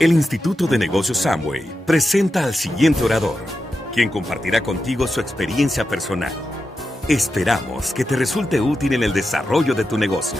El Instituto de Negocios Samway presenta al siguiente orador, quien compartirá contigo su experiencia personal. Esperamos que te resulte útil en el desarrollo de tu negocio.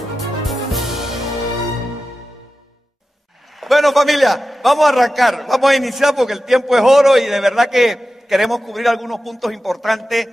Bueno familia, vamos a arrancar, vamos a iniciar porque el tiempo es oro y de verdad que queremos cubrir algunos puntos importantes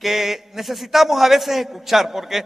que necesitamos a veces escuchar, porque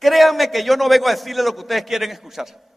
créanme que yo no vengo a decirles lo que ustedes quieren escuchar.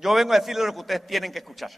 Yo vengo a decirles lo que ustedes tienen que escuchar.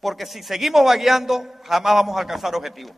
Porque si seguimos vagueando, jamás vamos a alcanzar objetivos.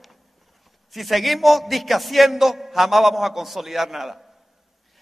Si seguimos discaciendo, jamás vamos a consolidar nada.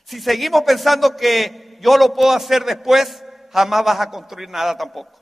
Si seguimos pensando que yo lo puedo hacer después, jamás vas a construir nada tampoco.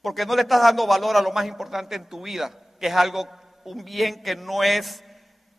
Porque no le estás dando valor a lo más importante en tu vida, que es algo, un bien que no es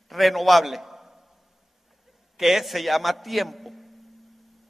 renovable, que se llama tiempo.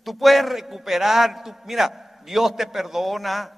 Tú puedes recuperar, mira, Dios te perdona,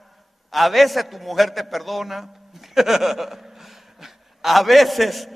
a veces tu mujer te perdona, a veces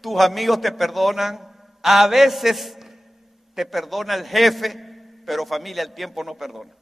tus amigos te perdonan, a veces te perdona el jefe, pero familia, el tiempo no perdona.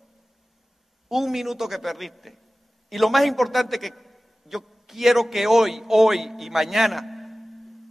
Un minuto que perdiste. Y lo más importante que yo quiero que hoy, hoy y mañana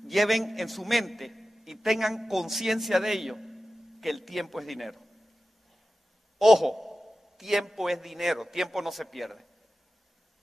lleven en su mente y tengan conciencia de ello, que el tiempo es dinero. Ojo, tiempo es dinero, tiempo no se pierde.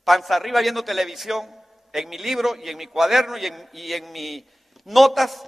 Panza arriba viendo televisión, en mi libro y en mi cuaderno y en, mis notas,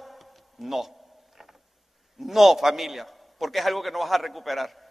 no. No, familia, porque es algo que no vas a recuperar.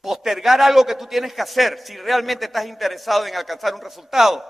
Postergar algo que tú tienes que hacer si realmente estás interesado en alcanzar un resultado,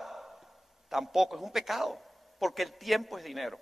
tampoco es un pecado, porque el tiempo es dinero.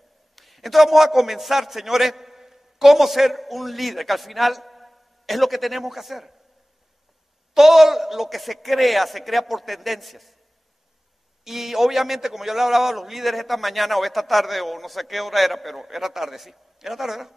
Entonces vamos a comenzar, señores, cómo ser un líder, que al final es lo que tenemos que hacer. Todo lo que se crea, se crea por tendencias. Y obviamente, como yo le hablaba a los líderes esta mañana o esta tarde, o no sé qué hora era, pero era tarde, sí. Era tarde, ¿verdad?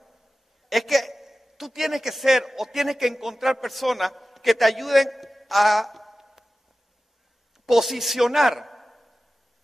Es que tú tienes que ser o tienes que encontrar personas que te ayuden a posicionar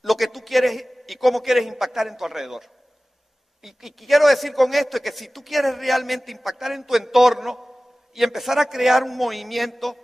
lo que tú quieres y cómo quieres impactar en tu alrededor. Y, quiero decir con esto que si tú quieres realmente impactar en tu entorno y empezar a crear un movimiento,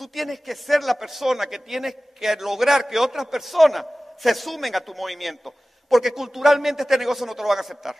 Tú tienes que ser la persona que tienes que lograr que otras personas se sumen a tu movimiento. Porque culturalmente este negocio no te lo van a aceptar.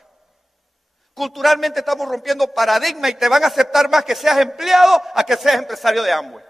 Culturalmente estamos rompiendo paradigma y te van a aceptar más que seas empleado a que seas empresario de Amway.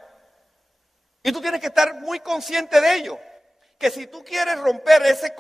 Y tú tienes que estar muy consciente de ello. Que si tú quieres romper ese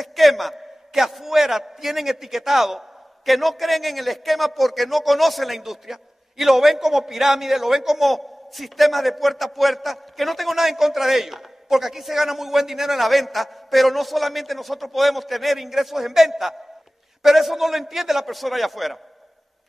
esquema que afuera tienen etiquetado, que no creen en el esquema porque no conocen la industria y lo ven como pirámide, lo ven como sistemas de puerta a puerta, que no tengo nada en contra de ellos, porque aquí se gana muy buen dinero en la venta, pero no solamente nosotros podemos tener ingresos en venta, pero eso no lo entiende la persona allá afuera.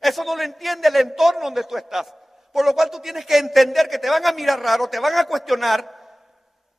Eso no lo entiende el entorno donde tú estás. Por lo cual tú tienes que entender que te van a mirar raro, te van a cuestionar,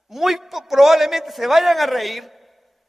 muy probablemente se vayan a reír,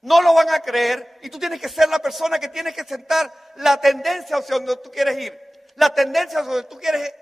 no lo van a creer y tú tienes que ser la persona que tiene que sentar la tendencia hacia donde tú quieres ir, la tendencia hacia donde tú quieres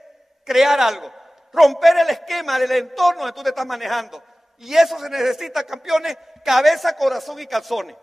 crear algo romper el esquema del entorno donde tú te estás manejando. Y eso se necesita, campeones, cabeza, corazón y calzones.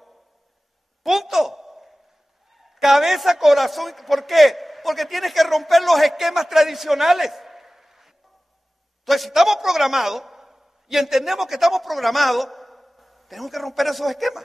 Punto. Cabeza, corazón. ¿Por qué? Porque tienes que romper los esquemas tradicionales. Entonces, si estamos programados y entendemos que estamos programados, tenemos que romper esos esquemas.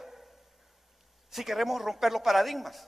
Si queremos romper los paradigmas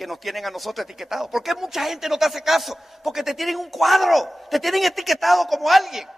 que nos tienen a nosotros etiquetados. ¿Por qué mucha gente no te hace caso? Porque te tienen un cuadro, te tienen etiquetado como alguien.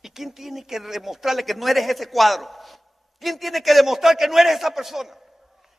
¿Y quién tiene que demostrarle que no eres ese cuadro? ¿Quién tiene que demostrar que no eres esa persona?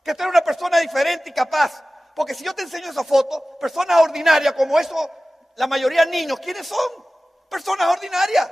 Que tú eres una persona diferente y capaz. Porque si yo te enseño esa foto, personas ordinarias como eso, la mayoría niños, ¿quiénes son? Personas ordinarias.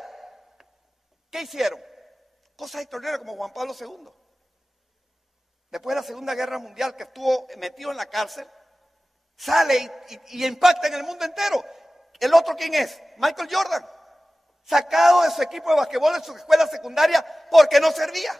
¿Qué hicieron? Cosas extraordinarias como Juan Pablo II. Después de la Segunda Guerra Mundial, que estuvo metido en la cárcel, sale y, impacta en el mundo entero. ¿El otro quién es? Michael Jordan. Sacado de su equipo de basquetbol en su escuela secundaria porque no servía.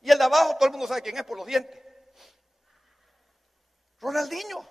Y el de abajo, todo el mundo sabe quién es por los dientes. Ronaldinho.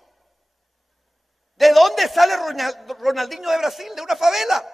¿De dónde sale Ronaldinho de Brasil? De una favela.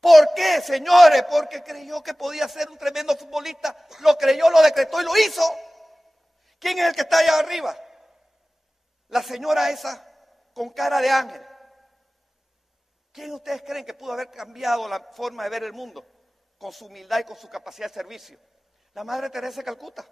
¿Por qué, señores? Porque creyó que podía ser un tremendo futbolista. Lo creyó, lo decretó y lo hizo. ¿Quién es el que está allá arriba? La señora esa con cara de ángel. ¿Quién ustedes creen que pudo haber cambiado la forma de ver el mundo? con su humildad y con su capacidad de servicio. La Madre Teresa de Calcuta.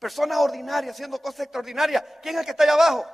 Personas ordinarias haciendo cosas extraordinarias. ¿Quién es el que está allá abajo?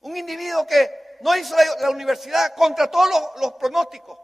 Un individuo que no hizo la, universidad contra todos los, los pronósticos.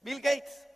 Bill Gates.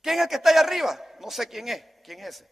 ¿Quién es el que está allá arriba? No sé quién es. ¿Quién es ese?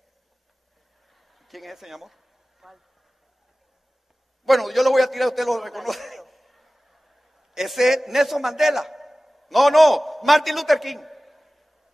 ¿Quién es ese, mi amor? Bueno, yo lo voy a tirar, usted lo reconoce. Ese es Nelson Mandela. No, no, Martin Luther King.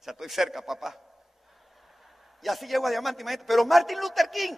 Ya estoy cerca, papá. Y así llego a diamante, imagínate. Pero Martin Luther King.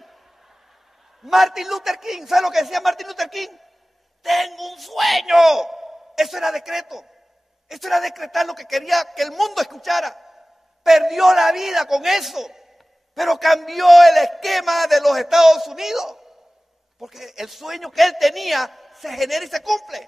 Martin Luther King. ¿Sabe lo que decía Martin Luther King? Tengo un sueño. Eso era decreto. Eso era decretar lo que quería que el mundo escuchara. Perdió la vida con eso. Pero cambió el esquema de los Estados Unidos. Porque el sueño que él tenía se genera y se cumple.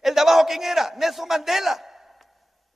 El de abajo, ¿quién era? Nelson Mandela.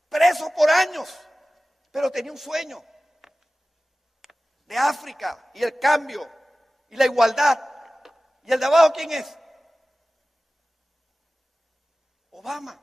Preso por años. Pero tenía un sueño de África y el cambio y la igualdad. ¿Y el de abajo quién es? Obama.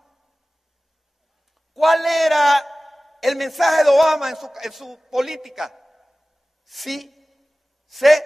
¿Cuál era el mensaje de Obama en su, en su política? Sí, se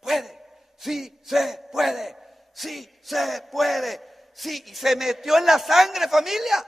puede. Sí, se puede. Sí, se puede. Sí, y se metió en la sangre, familia.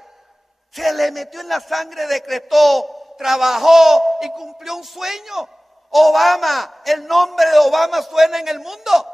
Se le metió en la sangre, decretó, trabajó y cumplió un sueño. Obama, el nombre de Obama suena en el mundo.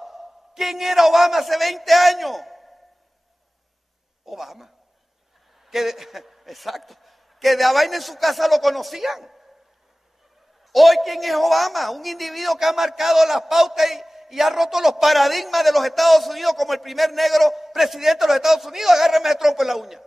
¿Quién era Obama hace 20 años? Obama. Que exacto. Que de a en su casa lo conocían. Hoy, ¿quién es Obama? Un individuo que ha marcado las pautas y, ha roto los paradigmas de los Estados Unidos como el primer negro presidente de los Estados Unidos. Agárrame de trompo en la uña.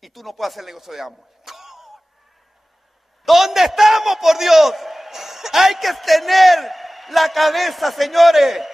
Y tú no puedes hacer negocio de amor. ¿Dónde estamos, por Dios? Hay que tener la cabeza, señores.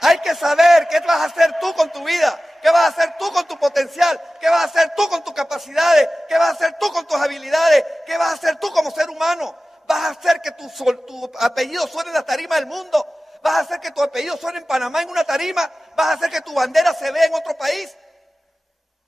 Hay que saber qué vas a hacer tú con tu vida, qué vas a hacer tú con tu potencial, qué vas a hacer tú con tus capacidades, qué vas a hacer tú con tus habilidades, qué vas a hacer tú como ser humano. Vas a hacer que tu, apellido suene en la tarima del mundo. Vas a hacer que tu apellido suene en Panamá en una tarima. Vas a hacer que tu bandera se vea en otro país.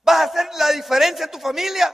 Vas a hacer la diferencia en tu familia.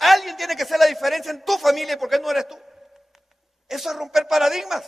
Alguien tiene que hacer la diferencia en tu familia porque no eres tú. Eso es romper paradigmas.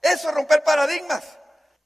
Eso es romper paradigmas.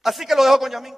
Así que lo dejo con Yamín.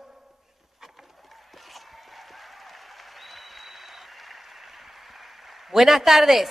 Buenas tardes.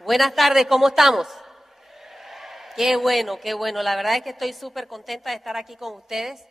Buenas tardes, ¿cómo estamos? Qué bueno, qué bueno. La verdad es que estoy súper contenta de estar aquí con ustedes.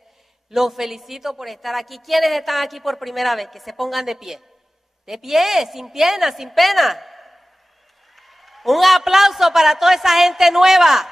Los felicito por estar aquí. ¿Quiénes están aquí por primera vez? Que se pongan de pie. De pie, sin pena, sin pena. Un aplauso para toda esa gente nueva.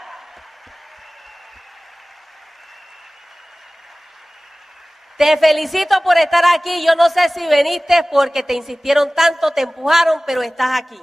Te felicito por estar aquí. Yo no sé si viniste porque te insistieron tanto, te empujaron, pero estás aquí.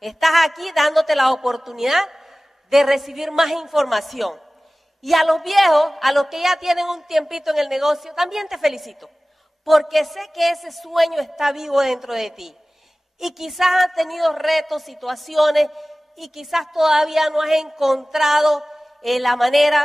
Estás aquí dándote la oportunidad de recibir más información. Y a los viejos, a los que ya tienen un tiempito en el negocio, también te felicito porque sé que ese sueño está vivo dentro de ti. Y quizás has tenido retos, situaciones, y quizás todavía no has encontrado eh, la manera,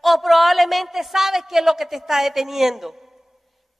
o probablemente sabes qué es lo que te está deteniendo.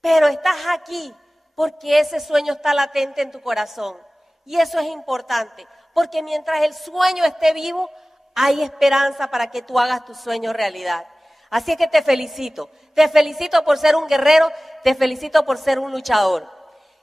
Pero estás aquí porque ese sueño está latente en tu corazón. Y eso es importante, porque mientras el sueño esté vivo, hay esperanza para que tú hagas tu sueño realidad. Así que te felicito. Te felicito por ser un guerrero, te felicito por ser un luchador.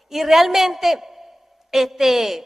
Y realmente, este,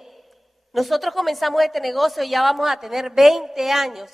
nosotros comenzamos este negocio y ya vamos a tener 20 años.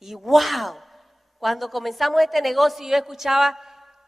Y wow, cuando comenzamos este negocio yo escuchaba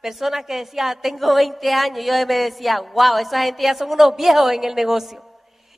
personas que decían, tengo 20 años, yo me decía, wow, esa gente ya son unos viejos en el negocio.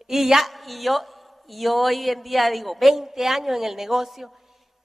Y ya, y yo, y yo hoy en día digo, 20 años en el negocio.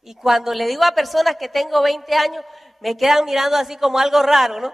Y cuando le digo a personas que tengo 20 años, me quedan mirando así como algo raro, ¿no?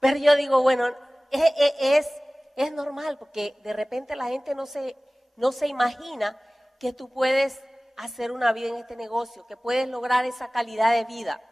Pero yo digo, bueno, es, es, normal porque de repente la gente no se, no se imagina que tú puedes hacer una vida en este negocio, que puedes lograr esa calidad de vida.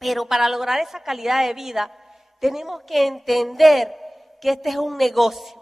Pero para lograr esa calidad de vida, tenemos que entender que este es un negocio.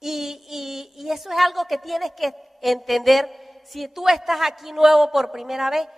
Y, y, eso es algo que tienes que entender si tú estás aquí nuevo por primera vez,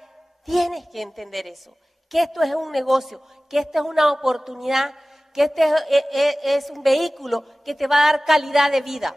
tienes que entender eso, que esto es un negocio, que esta es una oportunidad, que este es, un vehículo que te va a dar calidad de vida.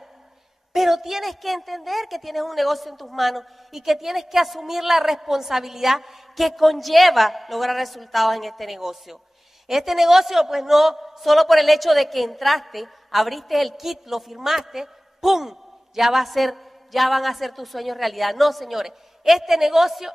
Pero tienes que entender que tienes un negocio en tus manos y que tienes que asumir la responsabilidad que conlleva lograr resultados en este negocio. Este negocio, pues no solo por el hecho de que entraste, abriste el kit, lo firmaste, ¡pum! Ya va a ser, ya van a ser tus sueños realidad. No, señores. Este negocio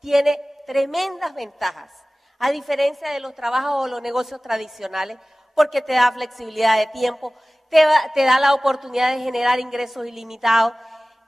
tiene tremendas ventajas, a diferencia de los trabajos o los negocios tradicionales, porque te da flexibilidad de tiempo, te, da la oportunidad de generar ingresos ilimitados,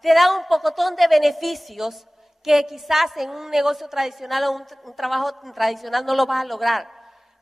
te da un pocotón de beneficios que quizás en un negocio tradicional o un, trabajo tradicional no lo vas a lograr.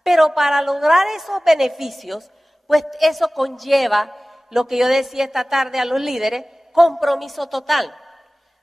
Pero para lograr esos beneficios, pues eso conlleva lo que yo decía esta tarde a los líderes, compromiso total.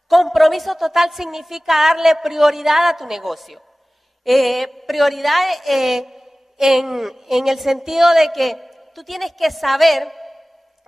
Compromiso total significa darle prioridad a tu negocio. Eh, prioridad eh, en, el sentido de que tú tienes que saber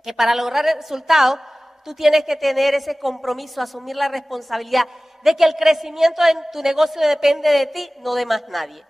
que para lograr el resultado, tú tienes que tener ese compromiso, asumir la responsabilidad de que el crecimiento en tu negocio depende de ti, no de más nadie.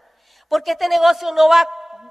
Porque este negocio no va,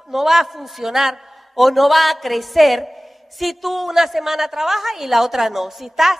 no va a funcionar o no va a crecer si tú una semana trabajas y la otra no. Si estás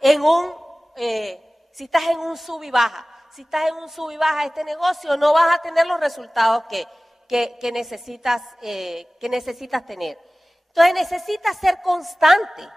en un, eh, si estás en un sub y baja, si estás en un sub y baja este negocio, no vas a tener los resultados que, que, necesitas, eh, que necesitas tener. Entonces necesitas ser constante.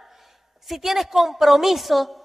Si tienes compromiso,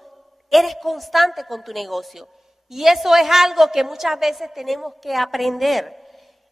eres constante con tu negocio. Y eso es algo que muchas veces tenemos que aprender.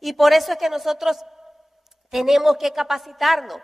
Y por eso es que nosotros tenemos que capacitarnos.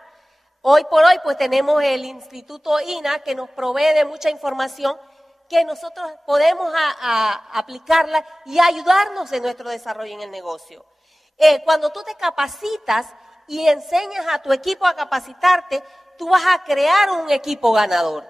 Hoy por hoy pues tenemos el Instituto INA que nos provee de mucha información que nosotros podemos aplicarla y ayudarnos en nuestro desarrollo en el negocio. Eh, cuando tú te capacitas, y enseñas a tu equipo a capacitarte, tú vas a crear un equipo ganador.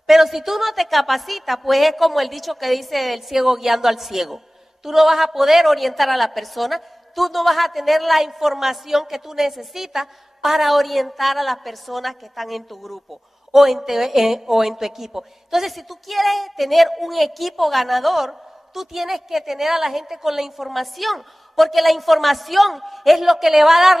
Pero si tú no te capacitas, pues es como el dicho que dice el ciego guiando al ciego. Tú no vas a poder orientar a la persona, tú no vas a tener la información que tú necesitas para orientar a las personas que están en tu grupo o en, eh, o en tu equipo. Entonces, si tú quieres tener un equipo ganador, tú tienes que tener a la gente con la información porque la información es lo que le va a dar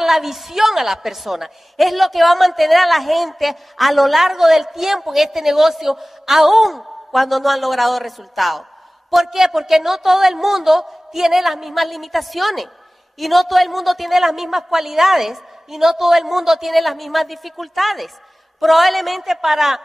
la visión a la persona, es lo que va a mantener a la gente a lo largo del tiempo en este negocio, aún cuando no han logrado resultados. ¿Por qué? Porque no todo el mundo tiene las mismas limitaciones y no todo el mundo tiene las mismas cualidades y no todo el mundo tiene las mismas dificultades. Probablemente para,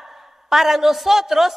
para nosotros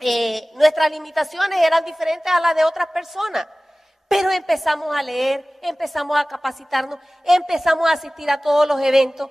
eh, nuestras limitaciones eran diferentes a las de otras personas. Pero empezamos a leer, empezamos a capacitarnos, empezamos a asistir a todos los eventos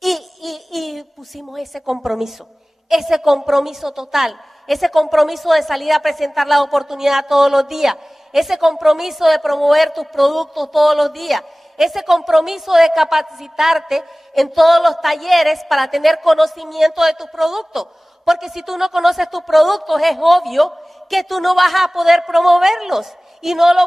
y, pusimos ese compromiso, ese compromiso total, ese compromiso de salir a presentar la oportunidad todos los días, ese compromiso de promover tus productos todos los días, ese compromiso de capacitarte en todos los talleres para tener conocimiento de tus productos. Porque si tú no conoces tus productos, es obvio que tú no vas a poder promoverlos y no lo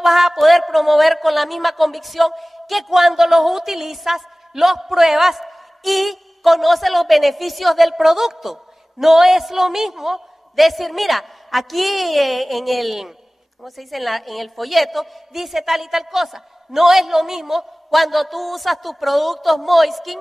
vas a poder promover con la misma convicción que cuando los utilizas, los pruebas y conoces los beneficios del producto. No es lo mismo decir, mira, aquí eh, en el, ¿cómo se dice? En, el folleto dice tal y tal cosa. No es lo mismo cuando tú usas tus productos Moiskin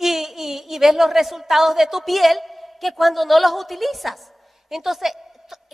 y ves los resultados de tu piel que cuando no los utilizas. Entonces,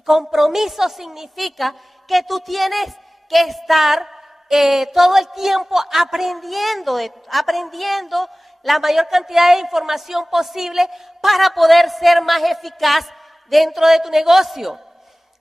compromiso significa que tú tienes que estar eh, todo el tiempo aprendiendo, aprendiendo la mayor cantidad de información posible para poder ser más eficaz dentro de tu negocio.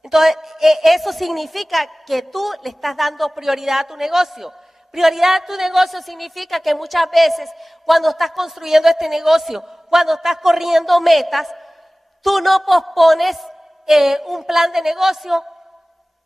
Entonces, e, eso significa que tú le estás dando prioridad a tu negocio. Prioridad a tu negocio significa que muchas veces cuando estás construyendo este negocio, cuando estás corriendo metas, tú no pospones eh, un plan de negocio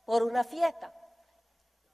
por una fiesta.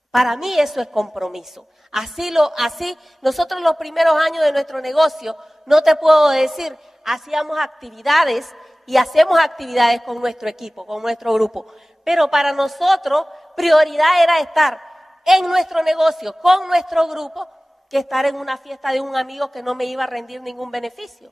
Para mí eso es compromiso. Así, lo, así nosotros los primeros años de nuestro negocio, no te puedo decir, hacíamos actividades y hacemos actividades con nuestro equipo, con nuestro grupo. Pero para nosotros prioridad era estar en nuestro negocio, con nuestro grupo, que estar en una fiesta de un amigo que no me iba a rendir ningún beneficio.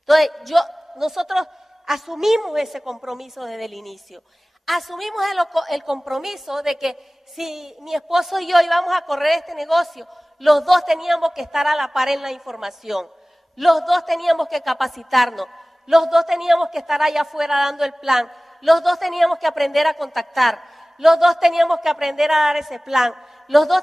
Entonces, yo, nosotros asumimos ese compromiso desde el inicio asumimos el, compromiso de que si mi esposo y yo íbamos a correr este negocio, los dos teníamos que estar a la par en la información, los dos teníamos que capacitarnos, Los dos teníamos que estar allá afuera dando el plan. Los dos teníamos que aprender a contactar. Los dos teníamos que aprender a dar ese plan. Los dos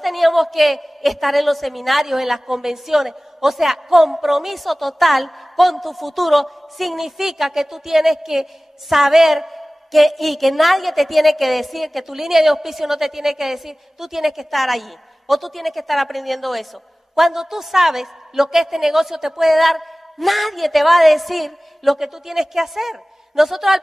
teníamos que estar en los seminarios, en las convenciones. O sea, compromiso total con tu futuro significa que tú tienes que saber que, y que nadie te tiene que decir, que tu línea de auspicio no te tiene que decir, tú tienes que estar allí o tú tienes que estar aprendiendo eso. Cuando tú sabes lo que este negocio te puede dar, nadie te va a decir lo que tú tienes que hacer. Nosotros al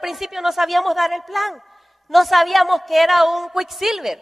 principio no sabíamos dar el plan, no sabíamos que era un Quicksilver,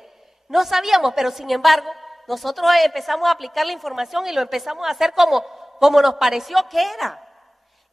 no sabíamos, pero sin embargo, nosotros empezamos a aplicar la información y lo empezamos a hacer como, como nos pareció que era.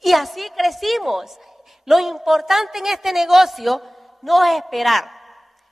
Y así crecimos. Lo importante en este negocio no es esperar.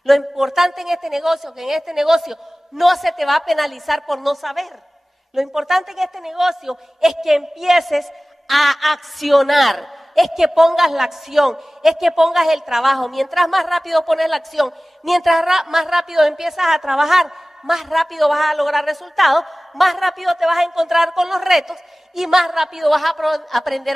Lo importante en este negocio, que en este negocio no se te va a penalizar por no saber. Lo importante en este negocio es que empieces a accionar, es que pongas la acción, es que pongas el trabajo. Mientras más rápido pones la acción, mientras más rápido empiezas a trabajar, más rápido vas a lograr resultados, más rápido te vas a encontrar con los retos y más rápido vas a aprender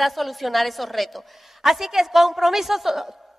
a solucionar esos retos. Así que el compromiso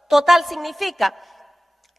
total significa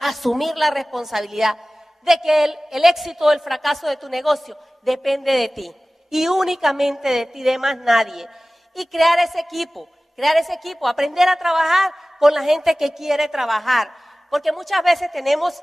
asumir la responsabilidad de que el, el éxito o el fracaso de tu negocio depende de ti y únicamente de ti, de más nadie. Y crear ese equipo, crear ese equipo, aprender a trabajar con la gente que quiere trabajar. Porque muchas veces tenemos,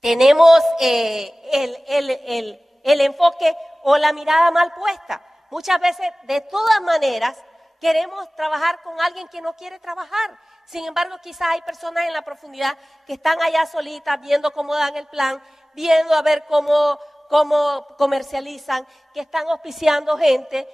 tenemos eh, el, el enfoque o la mirada mal puesta. Muchas veces, de todas maneras, queremos trabajar con alguien que no quiere trabajar. Sin embargo, quizás hay personas en la profundidad que están allá solitas viendo cómo dan el plan, viendo a ver cómo, cómo comercializan, que están auspiciando gente.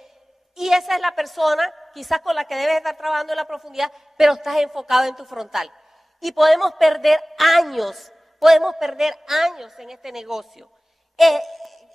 Y esa es la persona quizás con la que debes estar trabajando en la profundidad, pero estás enfocado en tu frontal. Y podemos perder años, podemos perder años en este negocio. Eh,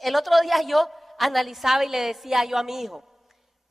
el otro día yo analizaba y le decía yo a mi hijo,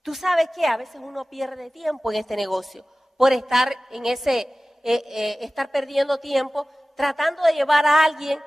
tú sabes que a veces uno pierde tiempo en este negocio por estar en ese, eh, eh, estar perdiendo tiempo tratando de llevar a alguien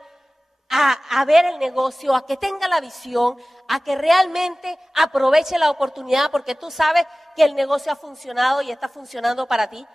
a, ver el negocio, a que tenga la visión, a que realmente aproveche la oportunidad, porque tú sabes que el negocio ha funcionado y está funcionando para ti,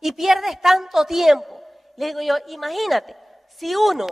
y pierdes tanto tiempo. Le digo yo, imagínate, si uno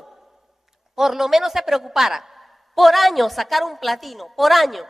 por lo menos se preocupara por año sacar un platino, por año,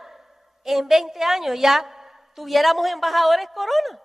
en 20 años ya tuviéramos embajadores corona.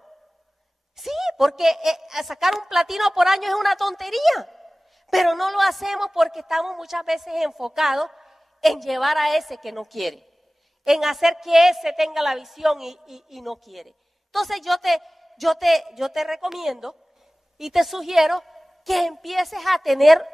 Sí, porque eh, sacar un platino por año es una tontería. Pero no lo hacemos porque estamos muchas veces enfocados en llevar a ese que no quiere, en hacer que ese tenga la visión y, no quiere. Entonces yo te, yo, te, yo te recomiendo y te sugiero que empieces a tener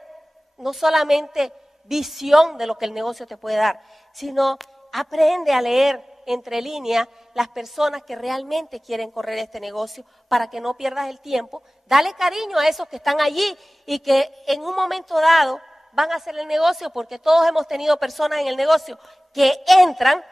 no solamente visión de lo que el negocio te puede dar, sino aprende a leer entre líneas las personas que realmente quieren correr este negocio para que no pierdas el tiempo. Dale cariño a esos que están allí y que en un momento dado van a hacer el negocio, porque todos hemos tenido personas en el negocio que entran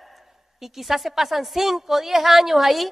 y quizás se pasan 5 o 10 años ahí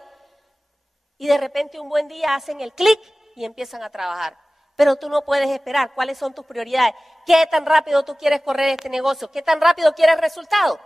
y de repente un buen día hacen el clic y empiezan a trabajar. Pero tú no puedes esperar cuáles son tus prioridades, qué tan rápido tú quieres correr este negocio, qué tan rápido quieres resultado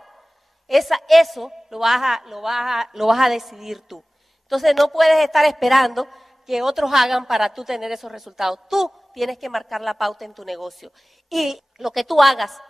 eso lo vas, a, lo, vas lo vas a decidir tú. Entonces no puedes estar esperando que otros hagan para tú tener esos resultados. Tú tienes que marcar la pauta en tu negocio. Y lo que tú hagas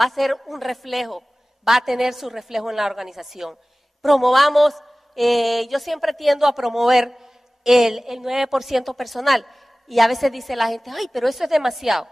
va a ser un reflejo, va a tener su reflejo en la organización. Promovamos, eh, yo siempre tiendo a promover el, el 9% personal. Y a veces dice la gente, ay, pero eso es demasiado.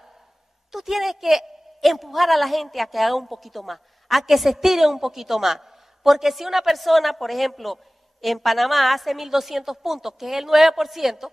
Tú tienes que empujar a la gente a que haga un poquito más a que se estire un poquito más. Porque si una persona, por ejemplo, en Panamá hace 1.200 puntos, que es el 9%,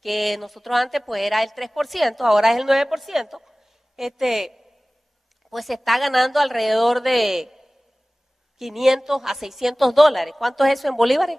que nosotros antes pues era el 3%, ahora es el 9%, este, pues se está ganando alrededor de 500 a 600 dólares. ¿Cuánto es eso en bolívares?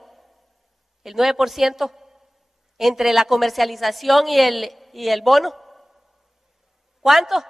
El 9% entre la comercialización y el, y el bono. ¿Cuánto?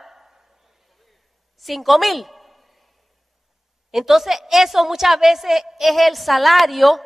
5 mil. Entonces, eso muchas veces es el salario,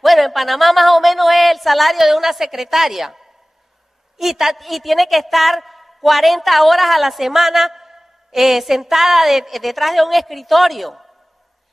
bueno, en Panamá más o menos es el salario de una secretaria. Y, tiene que estar 40 horas a la semana eh, sentada detrás de un escritorio.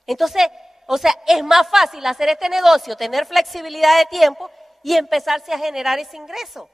Entonces, o sea, es más fácil hacer este negocio, tener flexibilidad de tiempo y empezarse a generar ese ingreso.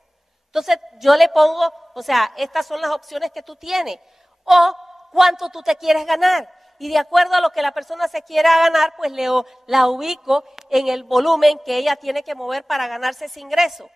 Entonces yo le pongo, o sea, estas son las opciones que tú tienes. O cuánto tú te quieres ganar. Y de acuerdo a lo que la persona se quiera ganar, pues le, la ubico en el volumen que ella tiene que mover para ganarse ese ingreso.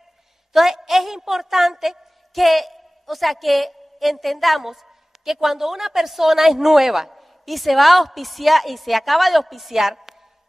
Entonces es importante que, o sea, que entendamos que cuando una persona es nueva y se va a auspiciar y se acaba de auspiciar,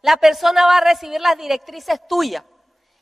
la persona va a recibir las directrices tuyas.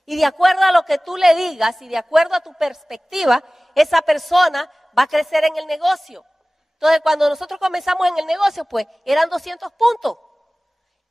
Y de acuerdo a lo que tú le digas y de acuerdo a tu perspectiva, esa persona va a crecer en el negocio. Entonces, cuando nosotros comenzamos en el negocio, pues eran 200 puntos.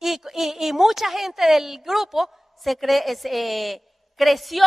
Y, mucha gente del grupo se eh, creció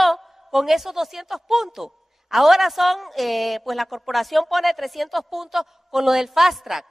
con esos 200 puntos. Ahora son, eh, pues la corporación pone 300 puntos con lo del fast track.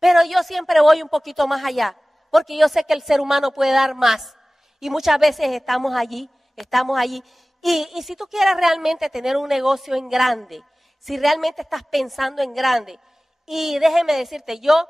Pero yo siempre voy un poquito más allá, porque yo sé que el ser humano puede dar más. Y muchas veces estamos allí, estamos allí. Y, y si tú quieres realmente tener un negocio en grande, si realmente estás pensando en grande, y déjeme decirte, yo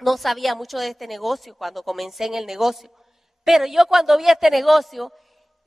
no sabía mucho de este negocio cuando comencé en el negocio, pero yo cuando vi este negocio,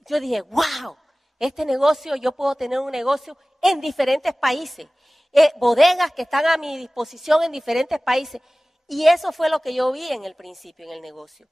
yo dije, wow, este negocio, yo puedo tener un negocio en diferentes países, eh, bodegas que están a mi disposición en diferentes países. Y eso fue lo que yo vi en el principio en el negocio.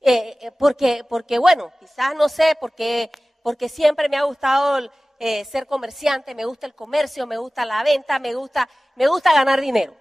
Eh, eh, porque, porque, bueno, quizás no sé, porque, porque siempre me ha gustado ser comerciante, me gusta el comercio, me gusta la venta, me gusta, me gusta ganar dinero,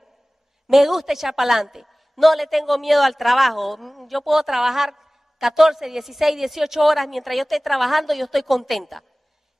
me gusta echar para adelante. No le tengo miedo al trabajo. Mm, yo puedo trabajar 14, 16, 18 horas mientras yo estoy trabajando, yo estoy contenta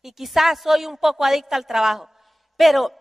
y quizás soy un poco adicta al trabajo, pero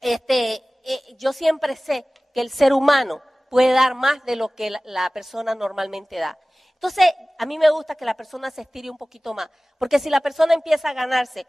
este, eh, yo siempre sé que el ser humano puede dar más de lo que la, persona normalmente da. Entonces, a mí me gusta que la persona se estire un poquito más, porque si la persona empieza a ganarse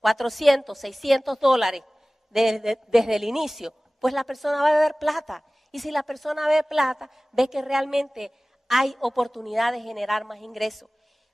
400, 600 dólares desde, el inicio, pues la persona va a ver plata. Y si la persona ve plata, ve que realmente hay oportunidad de generar más ingresos.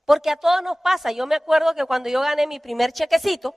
Porque a todos nos pasa. Yo me acuerdo que cuando yo gané mi primer chequecito,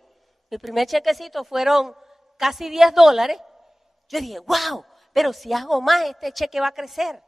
mi primer chequecito fueron casi 10 dólares, yo dije, wow, pero si hago más, este cheque va a crecer.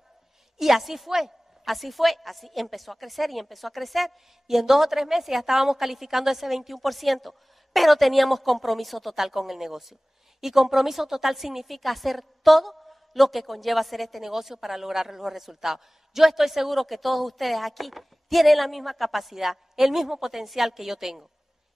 Y así fue, así fue, así empezó a crecer y empezó a crecer. Y en dos o tres meses ya estábamos calificando ese 21%, pero teníamos compromiso total con el negocio. Y compromiso total significa hacer todo lo que conlleva hacer este negocio para lograr los resultados. Yo estoy seguro que todos ustedes aquí tienen la misma capacidad, el mismo potencial que yo tengo.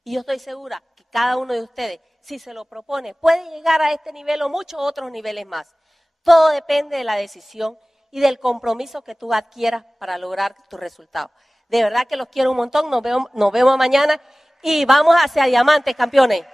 Y yo estoy segura que cada uno de ustedes, si se lo propone, puede llegar a este nivel o muchos otros niveles más. Todo depende de la decisión y del compromiso que tú adquieras para lograr tus resultados. De verdad que los quiero un montón, nos vemos, nos vemos mañana y vamos hacia diamantes, campeones.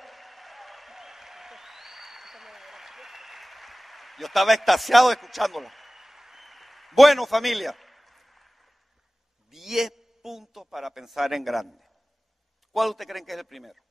Yo estaba extasiado escuchándola. Bueno, familia, 10 puntos para pensar en grande. ¿Cuál usted creen que es el primero?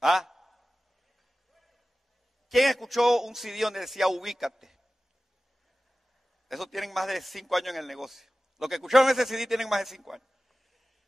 ¿Ah? ¿Quién escuchó un CD donde decía ubícate? Esos tienen más de 5 años en el negocio. Los que escucharon ese CD tienen más de 5 años.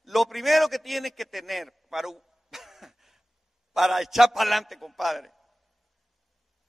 Lo primero que tienes que tener para, para echar para adelante, compadre,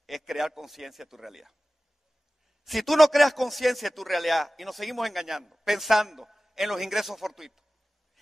es crear conciencia de tu realidad. Si tú no creas conciencia de tu realidad y nos seguimos engañando, pensando en los ingresos fortuitos,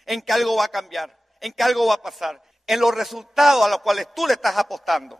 en que algo va a cambiar, en que algo va a pasar, en los resultados a los cuales tú le estás apostando.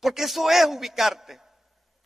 Porque eso es ubicarte.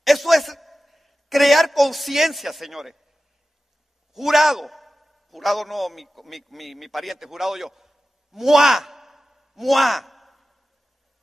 Eso es crear conciencia, señores. Jurado, jurado no mi, mi, pariente, jurado yo. Mua, mua.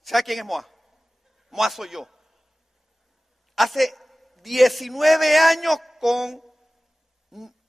¿Sabe quién es Mua? Moa soy yo. Hace 19 años con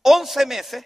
11 meses,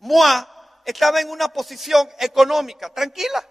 Moa estaba en una posición económica tranquila,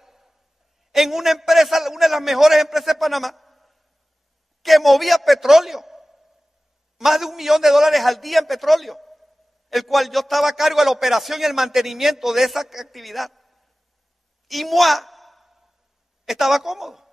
en una empresa, una de las mejores empresas de Panamá, que movía petróleo, más de un millón de dólares al día en petróleo, el cual yo estaba a cargo de la operación y el mantenimiento de esa actividad. Y Moa estaba cómodo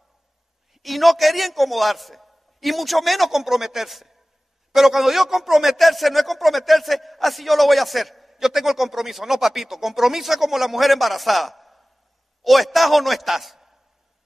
y no quería incomodarse y mucho menos comprometerse. Pero cuando digo comprometerse, no es comprometerse, así yo lo voy a hacer. Yo tengo el compromiso. No, papito, compromiso es como la mujer embarazada. O estás o no estás.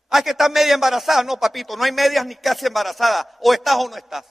Hay que estar media embarazada. No, papito, no hay medias ni casi embarazada. O estás o no estás.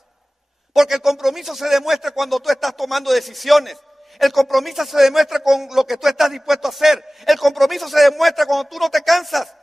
Porque el compromiso se demuestra cuando tú estás tomando decisiones El compromiso se demuestra con lo que tú estás dispuesto a hacer. El compromiso se demuestra cuando tú no te cansas.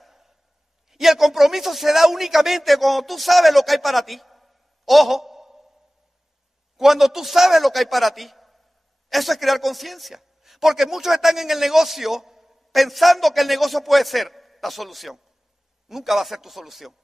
Y el compromiso se da únicamente cuando tú sabes lo que hay para ti. Ojo, cuando tú sabes lo que hay para ti. Eso es crear conciencia. Porque muchos están en el negocio pensando que el negocio puede ser la solución. Nunca va a ser tu solución.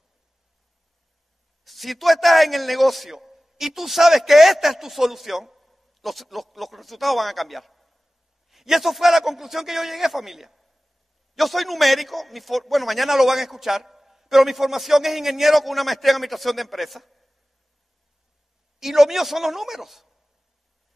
Si tú estás en el negocio y tú sabes que esta es tu solución, los, resultados van a cambiar. Y eso fue la conclusión que yo llegué, familia. Yo soy numérico, bueno, mañana lo van a escuchar, pero mi formación es ingeniero con una maestría en administración de empresas. Y lo mío son los números.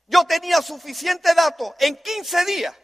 Yo tenía suficiente datos en 15 días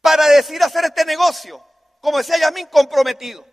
para decir hacer este negocio, como decía Yamín, comprometido.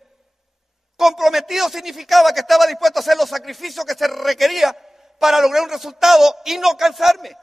Comprometido significaba que estaba dispuesto a hacer los sacrificios que se requería para lograr un resultado y no cansarme.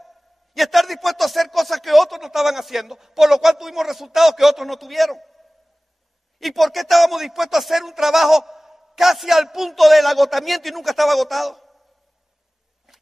Y estar dispuesto a hacer cosas que otros no estaban haciendo, por lo cual tuvimos resultados que otros no tuvieron. ¿Y por qué estábamos dispuestos a hacer un trabajo casi al punto del agotamiento y nunca estaba agotado?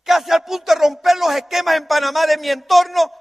Casi al punto de romper los esquemas en Panamá de mi entorno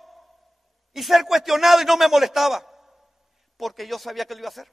y ser cuestionado y no me molestaba. Porque yo sabía que lo iba a hacer.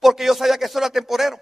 Porque yo sabía que eso era temporero.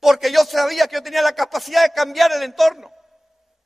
Porque yo sabía que yo tenía la capacidad de cambiar el entorno.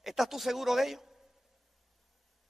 ¿Estás tú seguro de ello?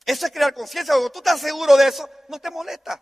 Eso es crear conciencia. Cuando tú estás seguro de eso, no te molesta.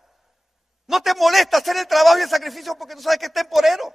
No te molesta hacer el trabajo y el sacrificio porque tú sabes que es temporero.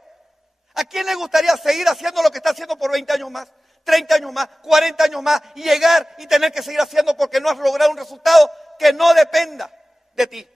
¿A quién le gustaría seguir haciendo lo que está haciendo por 20 años más, 30 años más, 40 años más y llegar y tener que seguir haciendo porque no has logrado un resultado que no dependa de ti?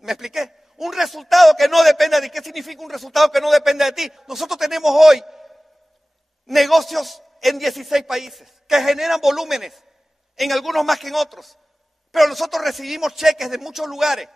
¿Me expliqué? Un resultado que no dependa de ti. ¿Qué significa un resultado que no depende de ti? Nosotros tenemos hoy negocios en 16 países que generan volúmenes, en algunos más que en otros. Pero nosotros recibimos cheques de muchos lugares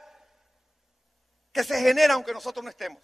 que se generan aunque nosotros no estemos.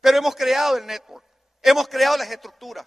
Pero hemos creado el network, hemos creado las estructuras,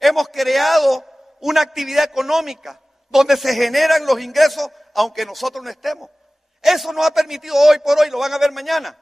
hemos creado una actividad económica donde se generan los ingresos aunque nosotros no estemos. Eso nos ha permitido hoy por hoy, lo van a ver mañana.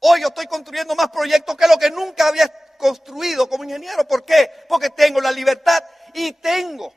Hoy yo estoy construyendo más proyectos que lo que nunca había construido como ingeniero. ¿Por qué? Porque tengo la libertad y tengo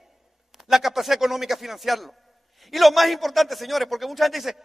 la capacidad económica de financiarlo. Y lo más importante, señores, porque mucha gente dice,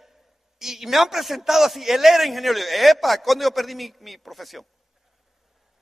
y, me han presentado así, él era ingeniero. Y epa, ¿cuándo yo perdí mi, mi profesión?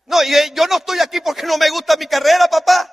No, y eh, yo no estoy aquí porque no me gusta mi carrera, papá.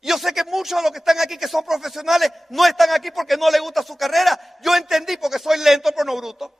Yo sé que muchos de los que están aquí, que son profesionales, no están aquí porque no les gusta su carrera. Yo entendí porque soy lento pero no bruto.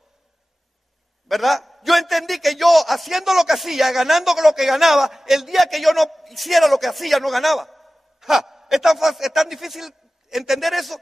¿Verdad? Yo entendí que yo, haciendo lo que hacía, ganando lo que ganaba, el día que yo no hiciera lo que hacía, no ganaba. ¿es, tan es tan difícil entender eso.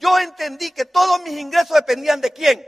Yo entendí que todos mis ingresos dependían de quién.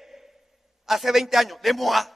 Hace 20 años, de Moa.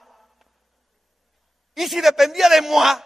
Y si dependía de Moa,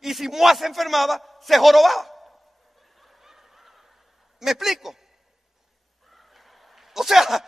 y si Moa se enfermaba, se jorobaba. ¿Me explico? O sea,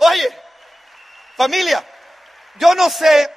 oye, familia, yo no sé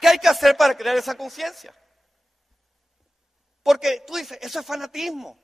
qué hay que hacer para crear esa conciencia. Porque tú dices, eso es fanatismo.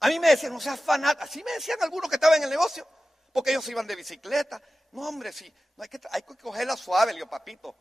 A mí me decían, no seas fanático. Así me decían algunos que estaban en el negocio, porque ellos iban de bicicleta. No, hombre, sí, no hay que, hay que cogerla suave, le papito.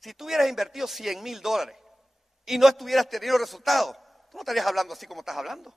Si tú hubieras invertido 100 mil dólares y no estuvieras teniendo resultados, tú no estarías hablando así como estás hablando.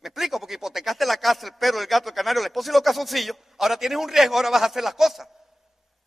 Me explico, porque hipotecaste la casa, el perro, el gato, el canario, la esposa y los calzoncillos. Ahora tienes un riesgo, ahora vas a hacer las cosas.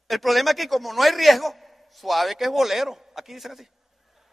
El problema es que como no hay riesgo, suave que es bolero. Aquí dicen así.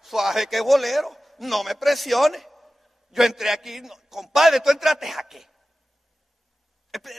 Suave que es bolero. No me presiones. Yo entré aquí, compadre, tú entraste a qué?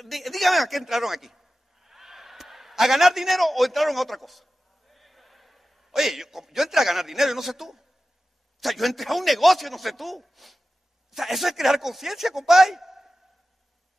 Dígame a qué entraron aquí. ¿A ganar dinero o entraron a otra cosa? Oye, yo, entré a ganar dinero y no sé tú. O sea, yo entré a un negocio no sé tú. O sea, eso es crear conciencia, compadre.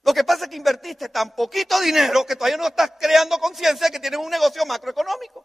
Lo que pasa es que invertiste tan poquito dinero que todavía no estás creando conciencia que tienes un negocio macroeconómico,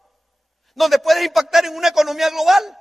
donde puedes impactar en una economía global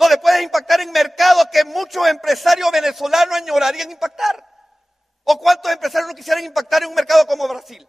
donde puedes impactar en mercados que muchos empresarios venezolanos añorarían impactar. ¿O cuántos empresarios no quisieran impactar en un mercado como Brasil?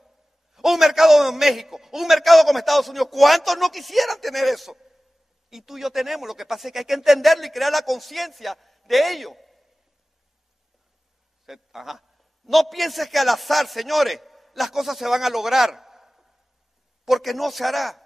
un mercado como México, un mercado como Estados Unidos. ¿Cuántos no quisieran tener eso? Y tú y yo tenemos. Lo que pasa es que hay que entenderlo y crear la conciencia de ello. No pienses que al azar, señores, las cosas se van a lograr. Porque no se hará.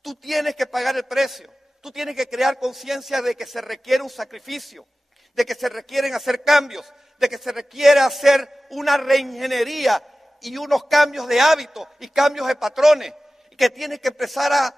Tú tienes que pagar el precio tú tienes que crear conciencia de que se requiere un sacrificio, de que se requieren hacer cambios, de que se requiere hacer una reingeniería y unos cambios de hábitos y cambios de patrones. Y que tienes que empezar a,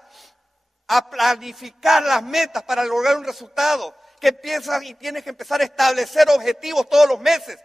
a planificar las metas para lograr un resultado. Que empiezas y tienes que empezar a establecer objetivos todos los meses.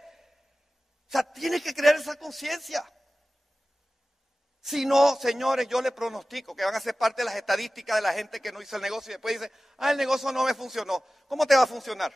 O sea, tienes que crear esa conciencia. Si no, señores, yo le pronostico que van a ser parte de las estadísticas de la gente que no hizo el negocio y después dice, ah, el negocio no me funcionó. ¿Cómo te va a funcionar?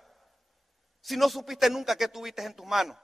Si no supiste nunca qué tuviste en tus manos,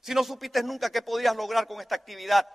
si no supiste nunca qué podías lograr con esta actividad.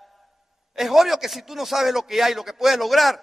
Es obvio que si tú no sabes lo que hay, lo que puedes lograr,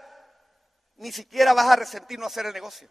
ni siquiera vas a resentir no hacer el negocio.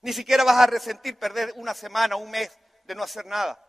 Ni siquiera vas a resentir perder una semana, un mes de no hacer nada.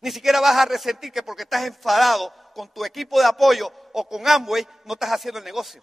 Ni siquiera vas a resentir que porque estás enfadado con tu equipo de apoyo o con Amway no estás haciendo el negocio.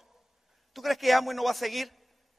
¿Tú crees que Amway no va a seguir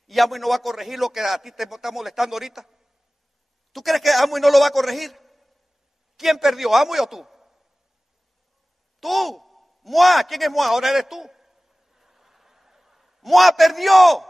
y Amway no va a corregir lo que a ti te está molestando ahorita? ¿Tú crees que Amway no lo va a corregir? ¿Quién perdió, Amway o tú? Tú. Moa, ¿quién es Moa? Ahora eres tú. Moa perdió.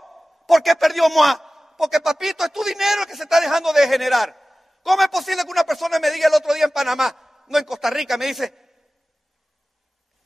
¿Por qué perdió Moa? Porque papito, es tu dinero el que se está dejando de generar. ¿Cómo es posible que una persona me diga el otro día en Panamá, no en Costa Rica, me dice,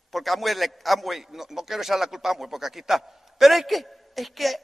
porque Amway, no, quiero echar la culpa a Amway porque aquí está, pero es que, es que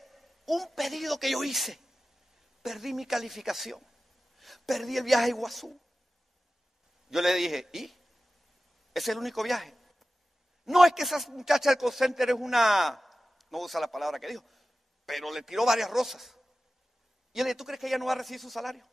un pedido que yo hice, perdí mi calificación, perdí el viaje a Iguazú. Yo le dije, ¿y? ¿Es el único viaje? No es que esa muchacha del call es una, no usa la palabra que dijo, pero le tiró varias rosas. Y yo le dije, ¿tú crees que ella no va a recibir su salario?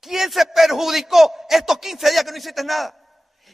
¿Quién se perjudicó estos 15 días que no hiciste nada?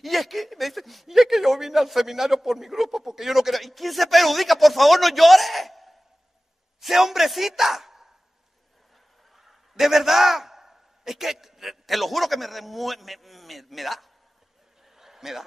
Y es que me dice, y es que yo vine al seminario por mi grupo porque yo no quería. ¿Y quién se perjudica? Por favor, no llore. Sea hombrecita. De verdad. Es que te lo juro que me, me, me, da. Me da.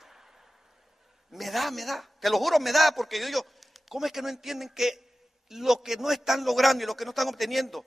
Me da, me da. Te lo juro, me da. Porque yo digo, ¿cómo es que no entienden que lo que no están logrando y lo que no están obteniendo,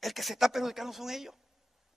el que se está perjudicando son ellos?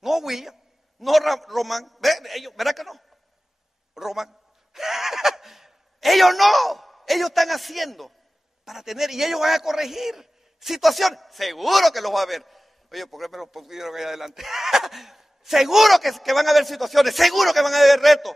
No William, no Román. ¿Verdad que no? Román. ellos no. Ellos están haciendo para tener, y ellos van a corregir situaciones. Seguro que los va a ver. Oye, ¿por qué me lo pusieron ahí adelante? seguro que, que van a haber situaciones, seguro que van a haber retos.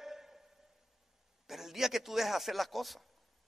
Pero el día que tú dejas hacer las cosas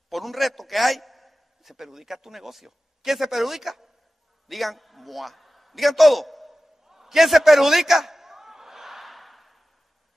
por un reto que hay, se perjudica tu negocio. ¿Quién se perjudica? Digan, moi. Digan todo. ¿Quién se perjudica?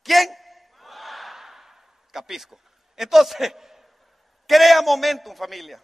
¿Quién? Capisco. Entonces, crea momentum, familia.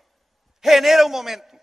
Genera un momentum.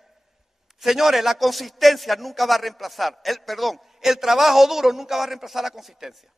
Señores, la consistencia nunca va a reemplazar, el, perdón, el trabajo duro nunca va a reemplazar la consistencia.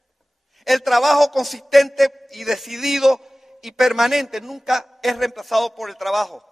El trabajo consistente y decidido y permanente nunca es reemplazado por el trabajo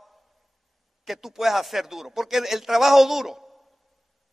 que tú puedes hacer duro. Porque el trabajo duro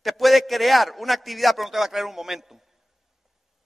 te puede crear una actividad, pero no te va a crear un momento.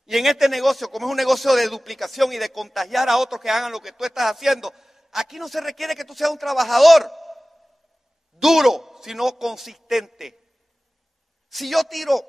Y en este negocio, como es un negocio de duplicación y de contagiar a otros que hagan lo que tú estás haciendo, aquí no se requiere que tú seas un trabajador duro, sino consistente. Si yo tiro,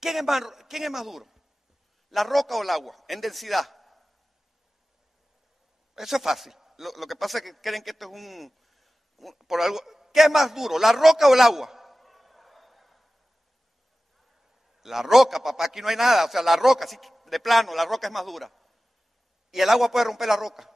¿quién es más, quién es más duro? ¿La roca o el agua? En densidad. Eso es fácil. Lo, que pasa es que creen que esto es un, por algo. ¿Qué es más duro, la roca o el agua? La roca, papá, aquí no hay nada. O sea, la roca, sí, de plano, la roca es más dura. Y el agua puede romper la roca.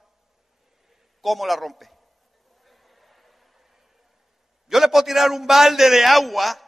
¿Cómo la rompe? Yo le puedo tirar un balde de agua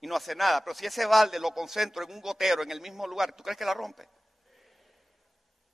y no hace nada. Pero si ese balde lo concentro en un gotero, en el mismo lugar, ¿tú crees que la rompe?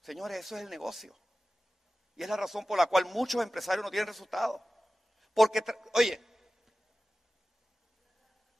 Señores, eso es el negocio. Y es la razón por la cual muchos empresarios no tienen resultados. Porque, oye,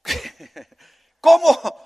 ¿cómo,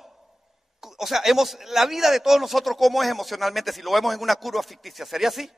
o sea, la vida de todos nosotros, ¿cómo es emocionalmente? Si lo vemos en una curva ficticia, ¿sería así?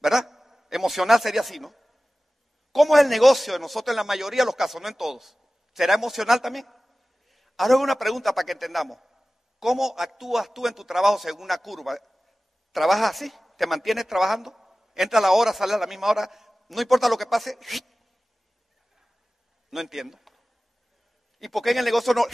¿Verdad? Emocional sería así, ¿no? ¿Cómo es el negocio de nosotros en la mayoría de los casos, no en todos? ¿Será emocional también? Ahora una pregunta para que entendamos. ¿Cómo actúas tú en tu trabajo según una curva? ¿Trabajas así? ¿Te mantienes trabajando? ¿Entra a la hora, sale a la misma hora? No importa lo que pase. No entiendo. ¿Y por qué en el negocio no?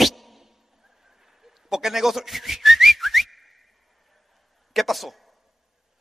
¿Por qué el negocio... ¿Qué pasó?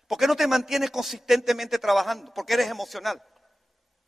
¿Por qué no te mantienes consistentemente trabajando? Porque eres emocional.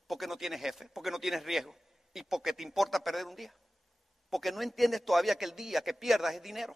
Porque no tienes jefe, porque no tienes riesgo y porque te importa perder un día. Porque no entiendes todavía que el día que pierdas es dinero.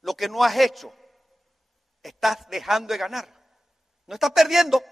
Lo que no has hecho, estás dejando de ganar. No estás perdiendo,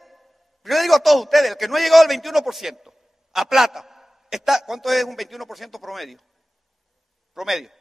Yo le digo a todos ustedes, el que no ha llegado al 21% a plata, está, ¿cuánto es un 21% promedio? Promedio.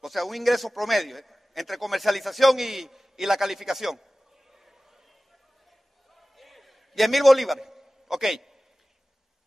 O sea, un ingreso promedio ¿eh? entre comercialización y, la calificación. 10 mil bolívares. Ok.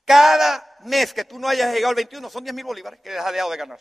Cada mes que tú no hayas llegado al 21 son 10 mil bolívares que has dejado de ganar.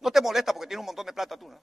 No te molesta porque tienes un montón de plata tú, ¿no?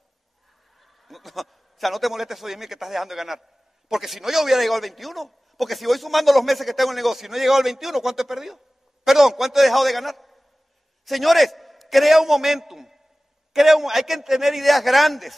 O sea, no te molesta esos 10 mil que estás dejando de ganar. Porque si no, yo hubiera llegado al 21. Porque si voy sumando los meses que tengo en el negocio y no he llegado al 21, ¿cuánto he perdido? Perdón, ¿cuánto he dejado de ganar? Señores, crea un momentum. Crea un, hay que tener ideas grandes,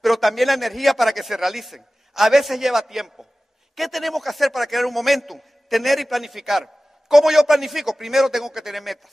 pero también la energía para que se realicen. A veces lleva tiempo. ¿Qué tenemos que hacer para crear un momentum? Tener y planificar. ¿Cómo yo planifico? Primero tengo que tener metas.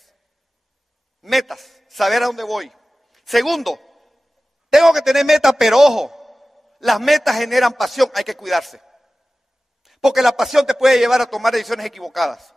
Metas, saber a dónde voy. Segundo, tengo que tener metas, pero ojo, las metas generan pasión, hay que cuidarse. Porque la pasión te puede llevar a tomar decisiones equivocadas.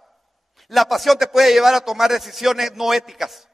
La pasión te puede llevar a tomar decisiones no éticas.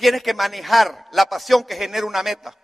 Tienes que manejar la pasión que genera una meta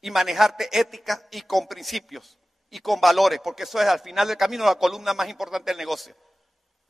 y manejarte ética y con principios y con valores, porque eso es al final del camino la columna más importante del negocio.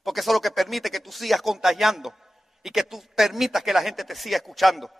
Porque eso es lo que permite que tú sigas contagiando y que tú permitas que la gente te siga escuchando.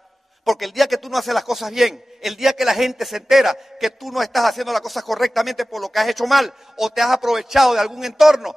Porque el día que tú no haces las cosas bien, el día que la gente se entera que tú no estás haciendo las cosas correctamente por lo que has hecho mal o te has aprovechado de algún entorno,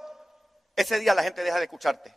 ese día la gente deja de escucharte.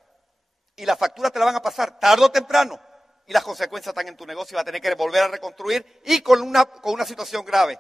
Y las facturas te la van a pasar tarde o temprano. Y las consecuencias están en tu negocio y vas a tener que volver a reconstruir y con una, con una situación grave,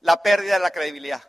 la pérdida de la credibilidad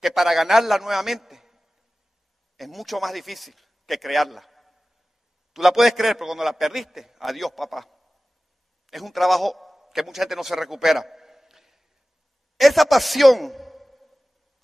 que para ganarla nuevamente es mucho más difícil que crearla. Tú la puedes creer, pero cuando la perdiste, adiós papá. Es un trabajo que mucha gente no se recupera. Esa pasión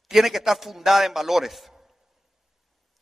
tiene que estar fundada en valores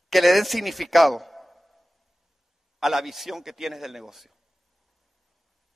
que le den significado a la visión que tienes del negocio,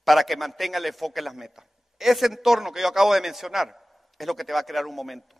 para que mantenga el enfoque en las metas. Ese entorno que yo acabo de mencionar es lo que te va a crear un momento.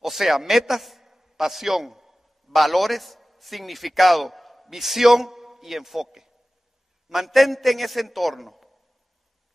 O sea, metas, pasión, valores, significado, visión y enfoque. Mantente en ese entorno.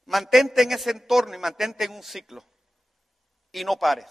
Mantente en ese entorno y mantente en un ciclo. Y no pares.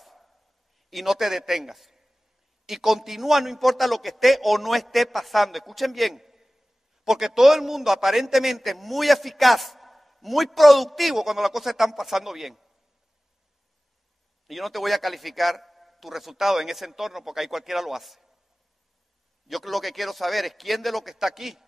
Y no te detengas. Y continúa, no importa lo que esté o no esté pasando. Escuchen bien. Porque todo el mundo aparentemente es muy eficaz, muy productivo cuando las cosas están pasando bien. Y yo no te voy a calificar tu resultado en ese entorno porque ahí cualquiera lo hace. Yo lo que quiero saber es quién de lo que está aquí,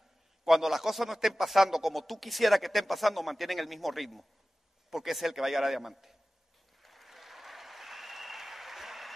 cuando las cosas no estén pasando como tú quisieras que estén pasando, mantienen el mismo ritmo, porque es el que va a llegar a diamante.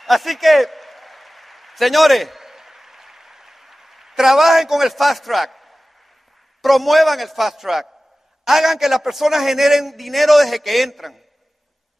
Así que, señores, trabajen con el fast track, promuevan el fast track, hagan que las personas generen dinero desde que entran,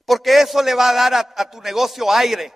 porque eso le va a dar a, tu negocio aire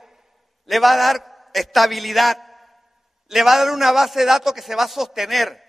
le va a dar estabilidad, le va a dar una base de datos que se va a sostener.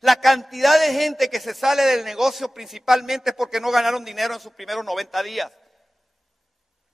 La cantidad de gente que se sale del negocio principalmente es porque no ganaron dinero en sus primeros 90 días.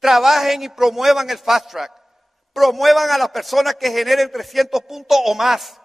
Trabajen y promuevan el fast track. Promuevan a las personas que generen 300 puntos o más.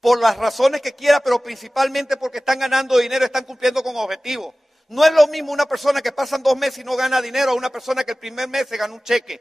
Por las razones que quiera, pero principalmente porque están ganando dinero, están cumpliendo con objetivos. No es lo mismo una persona que pasan dos meses y no gana dinero a una persona que el primer mes se gana un cheque.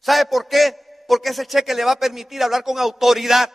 ¿Sabe por qué? Porque ese cheque le va a permitir hablar con autoridad,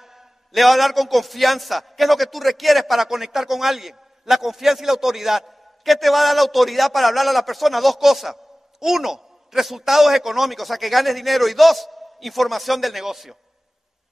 le va a hablar con confianza. ¿Qué es lo que tú requieres para conectar con alguien? La confianza y la autoridad. ¿Qué te va a dar la autoridad para hablar a la persona? Dos cosas. Uno, resultados económicos, o sea, que ganes dinero. Y dos, información del negocio.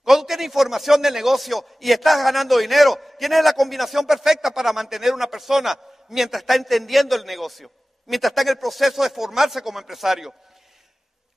Cuando tú tienes información del negocio y estás ganando dinero, tienes la combinación perfecta para mantener una persona mientras está entendiendo el negocio, mientras está en el proceso de formarse como empresario.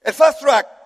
El fast track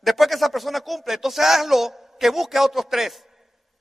Después que esa persona cumple, entonces hazlo que busque a otros tres.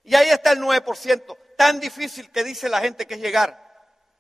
Y ahí está el 9%. Tan difícil que dice la gente que es llegar.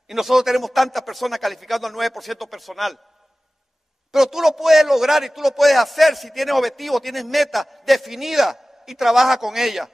Y nosotros tenemos tantas personas calificando al 9% personal. Pero tú lo puedes lograr y tú lo puedes hacer si tienes objetivos, tienes meta definida y trabaja con ella.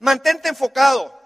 Mantente enfocado.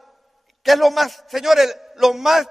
¿Qué es lo más, señores, lo más,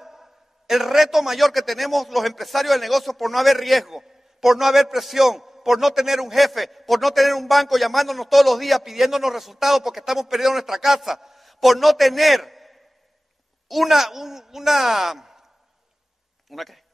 el reto mayor que tenemos los empresarios del negocio por no haber riesgo, por no haber presión, por no tener un jefe, por no tener un banco llamándonos todos los días pidiéndonos resultados porque estamos perdiendo nuestra casa, por no tener una, una, ¿una qué?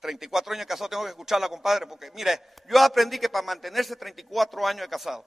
34 años de casado, tengo que escucharla, compadre, porque mire, yo aprendí que para mantenerse 34 años de casado,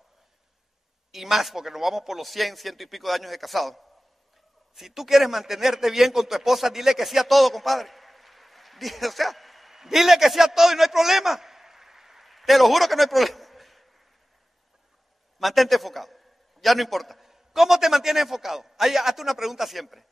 y más, porque nos vamos por los 100, ciento y pico de años de casado, si tú quieres mantenerte bien con tu esposa, dile que sí a todo, compadre. O sea, dile que sí a todo y no hay problema. Te lo juro que no hay problema. Mantente enfocado. Ya no importa. ¿Cómo te mantienes enfocado? Hazte una pregunta siempre.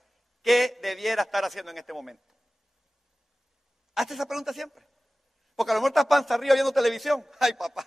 ¿Qué debiera estar haciendo en este momento? Hazte esa pregunta siempre. Porque a lo mejor estás panza arriba viendo televisión. Ay, papá.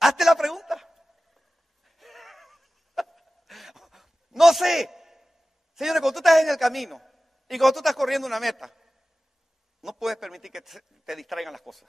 Hazte la pregunta. No sé. Señores, cuando tú estás en el camino y cuando tú estás corriendo una meta, no puedes permitir que te distraigan las cosas.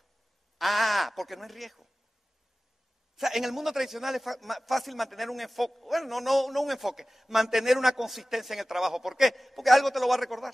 Ah, porque no hay riesgo. O sea, en el mundo tradicional es fácil mantener un enfoque, bueno, no, no, no un enfoque, mantener una consistencia en el trabajo. ¿Por qué? Porque algo te lo va a recordar.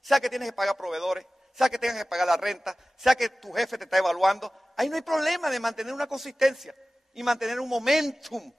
Sea que tienes que pagar proveedores, sea que tengas que pagar la renta, sea que tu jefe te está evaluando, ahí no hay problema de mantener una consistencia y mantener un momentum,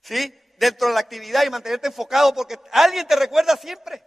¿sí? Dentro de la actividad y mantenerte enfocado porque alguien te recuerda siempre.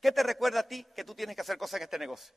¿Qué te recuerda a ti que tú tienes que hacer cosas en este negocio?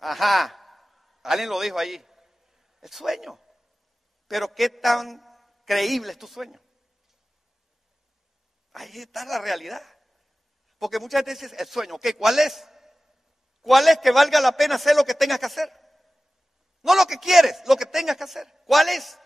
Ajá, alguien lo dijo ahí. El sueño. Pero qué tan creíble es tu sueño. Ahí está la realidad. Porque muchas veces el sueño, ¿qué? ¿Cuál es? ¿Cuál es que valga la pena hacer lo que tengas que hacer? No lo que quieres, lo que tengas que hacer. ¿Cuál es?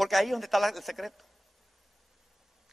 Porque ahí es donde está el secreto.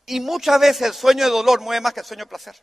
Y muchas veces el sueño de dolor mueve más que el sueño de placer.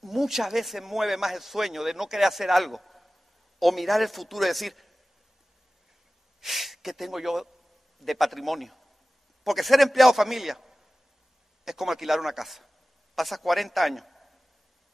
Muchas veces mueve más el sueño de no querer hacer algo o mirar el futuro y decir, ¿qué tengo yo de patrimonio? Porque ser empleado familia es como alquilar una casa. Pasas 40 años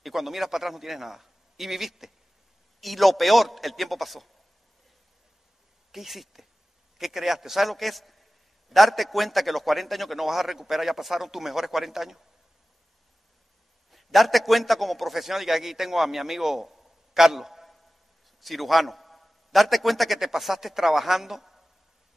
y cuando miras para atrás no tienes nada. Y viviste. Y lo peor, el tiempo pasó. ¿Qué hiciste? ¿Qué creaste? ¿Sabes lo que es? Darte cuenta que los 40 años que no vas a recuperar ya pasaron tus mejores 40 años. Darte cuenta como profesional, y aquí tengo a mi amigo Carlos, cirujano. Darte cuenta que te pasaste trabajando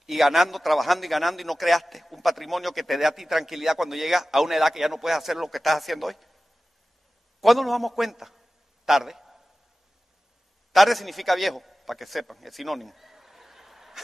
y ganando, trabajando y ganando y no creaste un patrimonio que te dé a ti tranquilidad cuando llegas a una edad que ya no puedes hacer lo que estás haciendo hoy. ¿Cuándo nos damos cuenta? Tarde. Tarde significa viejo, para que sepan, es sinónimo.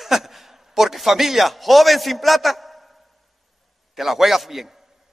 Porque familia, joven sin plata, te la juegas bien,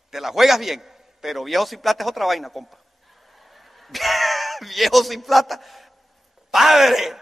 te la juegas bien, pero viejo sin plata es otra vaina, compa. viejo sin plata, Padre.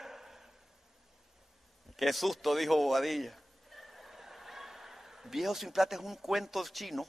Qué susto, dijo Bobadilla. Viejo sin plata es un cuento chino.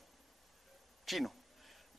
Chino.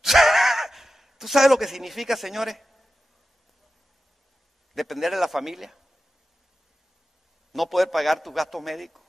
¿Tú sabes lo que significa, señores? Depender de la familia. No poder pagar tus gastos médicos.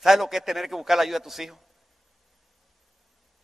¿Sabes lo que es tener que buscar la ayuda de tus hijos?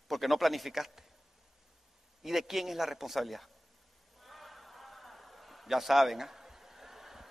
Porque no planificaste. ¿Y de quién es la responsabilidad? Ya saben, ¿eh?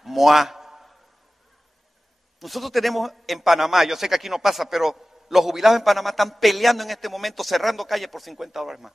Moa. Nosotros tenemos en Panamá, yo sé que aquí no pasa, pero los jubilados en Panamá están peleando en este momento, cerrando calles por 50 dólares más.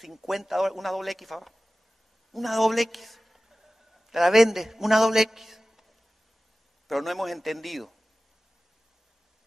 50 dólares, una doble X, favor. Una doble X. Te la vende, una doble X. Pero no hemos entendido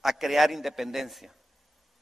a crear independencia,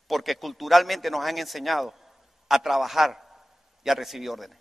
porque culturalmente nos han enseñado a trabajar y a recibir órdenes.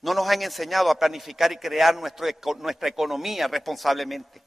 No nos han enseñado a planificar y crear nuestra economía responsablemente,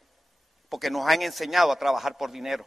porque nos han enseñado a trabajar por dinero.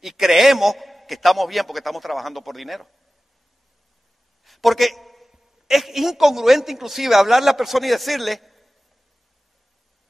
Y creemos que estamos bien porque estamos trabajando por dinero. Porque es incongruente inclusive hablarle a la persona y decirle,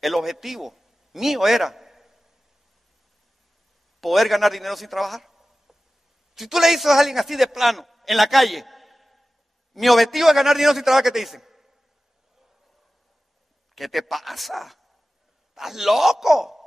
el objetivo mío era poder ganar dinero sin trabajar. Si tú le dices a alguien así de plano, en la calle, mi objetivo es ganar dinero sin trabajar, ¿qué te dicen? ¿Qué te pasa? ¿Estás loco?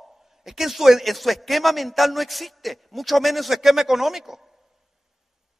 Es que en su, esquema mental no existe, mucho menos en su esquema económico.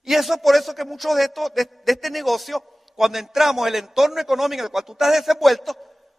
Y eso es por eso que muchos de, estos, de, este negocio, cuando entramos, el entorno económico en el cual tú estás desenvuelto,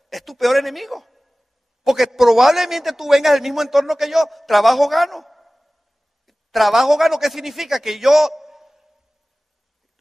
es tu peor enemigo. Porque probablemente tú vengas del mismo entorno que yo, trabajo gano. Trabajo gano, ¿qué significa? Que yo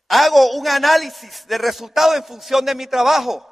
hago un análisis de resultados en función de mi trabajo.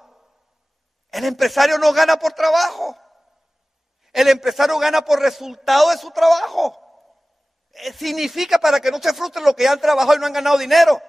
El empresario no gana por trabajo. El empresario gana por resultado de su trabajo. Eh, significa para que no se frustren los que ya han trabajado y no han ganado dinero.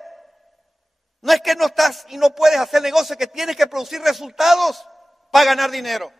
No es que no estás y no puedes hacer negocio, que tienes que producir resultados para ganar dinero.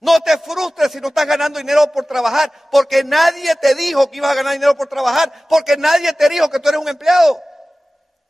No te frustres si no estás ganando dinero por trabajar, porque nadie te dijo que ibas a ganar dinero por trabajar, porque nadie te dijo que tú eres un empleado.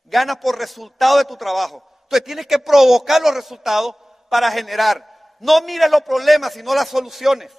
Ganas por resultado de tu trabajo. Entonces tienes que provocar los resultados para generar. No mires los problemas, sino las soluciones.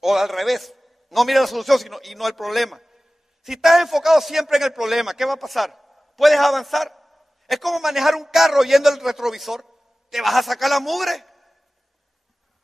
O al revés, no mires la solución sino, y no el problema. Si estás enfocado siempre en el problema, ¿qué va a pasar? ¿Puedes avanzar? Es como manejar un carro yendo el retrovisor. Te vas a sacar la mugre.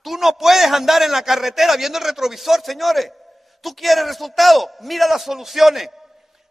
Tú no puedes andar en la carretera viendo el retrovisor, señores. Tú quieres resultados, mira las soluciones.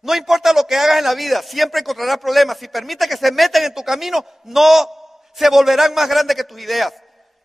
No importa lo que hagas en la vida, siempre encontrarás problemas. Si permite que se metan en tu camino, no se volverán más grandes que tus ideas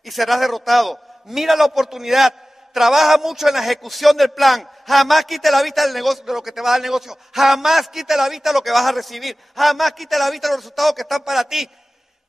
y serás derrotado. Mira la oportunidad, trabaja mucho en la ejecución del plan. Jamás quite la vista del negocio, de lo que te va a dar el negocio. Jamás quite la vista de lo que vas a recibir. Jamás quite la vista de los resultados que están para ti.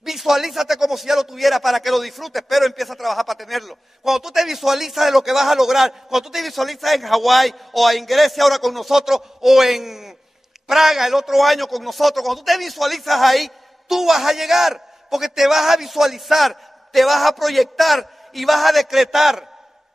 Visualízate como si ya lo tuvieras para que lo disfrutes, pero empieza a trabajar para tenerlo. Cuando tú te visualizas de lo que vas a lograr, cuando tú te visualizas en Hawái o en Grecia ahora con nosotros o en Praga el otro año con nosotros, cuando tú te visualizas ahí, tú vas a llegar, porque te vas a visualizar, te vas a proyectar y vas a decretar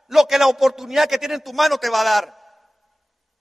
lo que la oportunidad que tiene en tu mano te va a dar.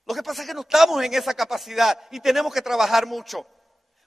Lo que pasa es que no estamos en esa capacidad y tenemos que trabajar mucho,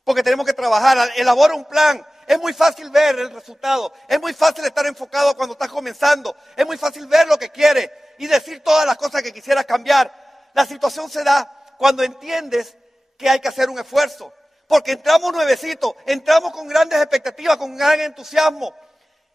porque tenemos que trabajar, elabora un plan. Es muy fácil ver el resultado, es muy fácil estar enfocado cuando estás comenzando, es muy fácil ver lo que quieres y decir todas las cosas que quisieras cambiar. La situación se da cuando entiendes que hay que hacer un esfuerzo. Porque entramos nuevecitos, entramos con grandes expectativas, con gran entusiasmo.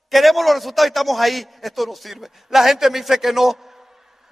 Queremos los resultados y estamos ahí. Esto no sirve. La gente me dice que no.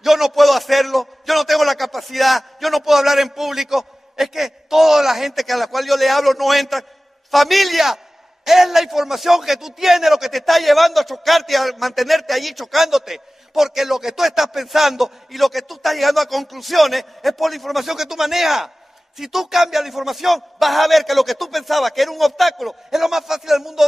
Yo no puedo hacerlo. Yo no tengo la capacidad. Yo no puedo hablar en público. Es que toda la gente que a la cual yo le hablo no entra. Familia, es la información que tú tienes lo que te está llevando a chocarte a mantenerte allí chocándote. Porque lo que tú estás pensando y lo que tú estás llegando a conclusiones es por la información que tú manejas. Si tú cambias la información, vas a ver que lo que tú pensabas que era un obstáculo es lo más fácil del mundo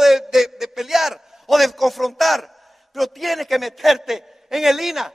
de, pelear o de confrontar. Pero tienes que meterte en el INA.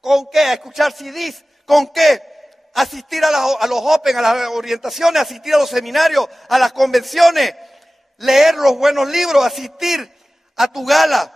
¿Con qué? A escuchar CDs. ¿Con qué? Asistir a, a los Open, a las orientaciones, asistir a los seminarios, a las convenciones, leer los buenos libros, asistir a tu gala,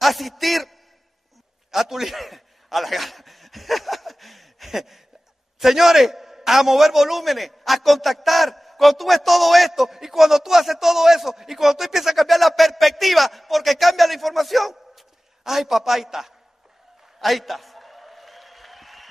asistir a tu a la gala. Señores, a mover volúmenes, a contactar. Cuando tú ves todo esto y cuando tú haces todo eso y cuando tú empiezas a cambiar la perspectiva porque cambia la información, ay papá, ahí está, ahí estás.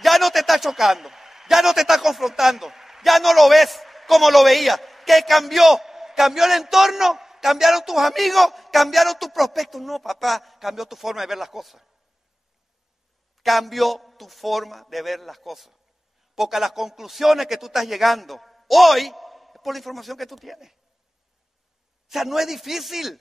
Ya no te está chocando, ya no te está confrontando, ya no lo ves como lo veías. ¿Qué cambió? ¿Cambió el entorno? ¿Cambiaron tus amigos? ¿Cambiaron tus prospectos? No, papá, cambió tu forma de ver las cosas. Cambió tu forma de ver las cosas. Porque las conclusiones que tú estás llegando hoy es por la información que tú tienes. O sea, no es difícil.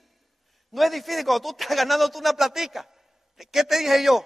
No es difícil cuando tú estás ganando una platica. ¿Qué te dije yo?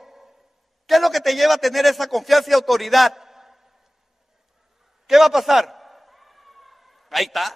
¿Qué es lo que te lleva a tener esa confianza y autoridad? ¿Qué va a pasar? Ahí está.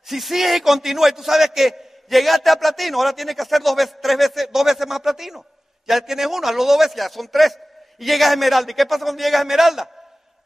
Si sigues y continúas y tú sabes que llegaste a platino, ahora tienes que hacer dos veces, tres veces, dos veces más platino. Ya tienes uno, hazlo dos veces, ya son tres. Y llegas a esmeralda. ¿Y qué pasa cuando llegas a esmeralda?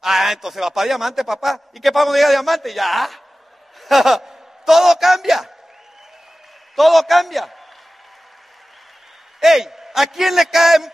Ah, entonces va para diamante, papá. ¿Y qué pasa cuando llega diamante? Ya. Todo cambia. Todo cambia. Ey, ¿a quién le cae,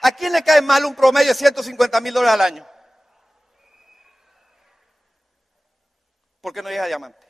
a quién le cae mal un promedio de 150 mil dólares al año? ¿Por qué no llega a diamante?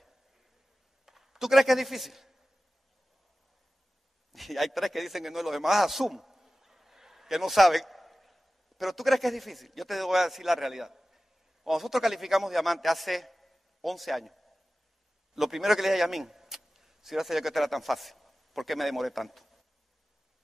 ¿Tú crees que es difícil? Y hay tres que dicen que no, es lo demás asumo que no saben. Pero tú crees que es difícil. Yo te voy a decir la realidad. Cuando nosotros calificamos diamante hace 11 años, lo primero que le dije a Yamín, si hubiera sabido que esto era tan fácil, ¿por qué me demoré tanto?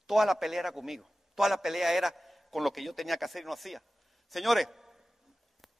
Toda la pelea era conmigo, toda la pelea era con lo que yo tenía que hacer y no hacía. Señores,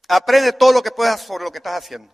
aprende todo lo que puedas sobre lo que estás haciendo.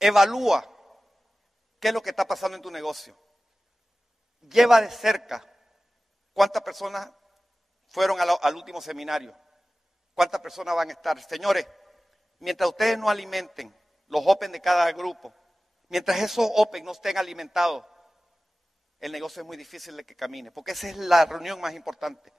Evalúa qué es lo que está pasando en tu negocio. Lleva de cerca cuántas personas fueron al, último seminario, cuántas personas van a estar. Señores, mientras ustedes no alimenten los Open de cada grupo, mientras esos Open no estén alimentados, el negocio es muy difícil de que camine, porque esa es la reunión más importante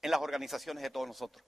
en las organizaciones de todos nosotros.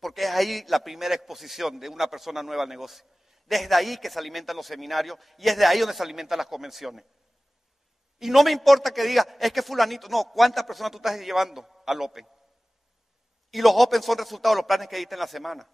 Porque es ahí la primera exposición de una persona nueva al negocio. Desde ahí que se alimentan los seminarios y es de ahí donde se alimentan las convenciones. Y no me importa que diga, es que fulanito, no, ¿cuántas personas tú estás llevando al Open? Y los Open son resultados de los planes que diste en la semana.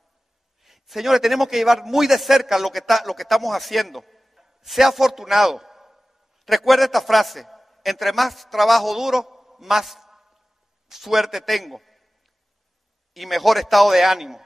Señores, tenemos que llevar muy de cerca lo que, está, lo que estamos haciendo. Sea afortunado. Recuerda esta frase, entre más trabajo duro, más suerte tengo y mejor estado de ánimo,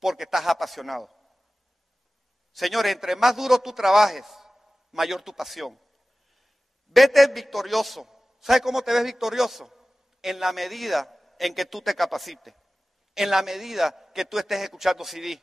porque estás apasionado. Señores, entre más duro tú trabajes, mayor tu pasión. Vete victorioso. ¿Sabes cómo te ves victorioso? En la medida en que tú te capacites, en la medida que tú estés escuchando CD,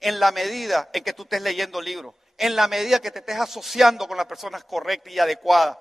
en la medida en que tú estés leyendo libros, en la medida que te estés asociando con las personas correctas y adecuadas.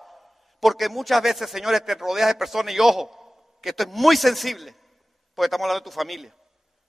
Porque muchas veces, señores, te rodeas de personas y ojo, que esto es muy sensible, porque estamos hablando de tu familia,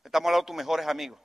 estamos hablando de tus mejores amigos.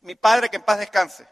Mi padre, que en paz descanse,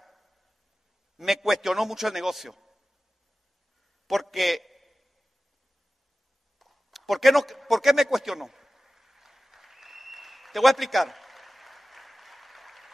me cuestionó mucho el negocio. Porque, ¿por qué, no, ¿por qué me cuestionó? Te voy a explicar.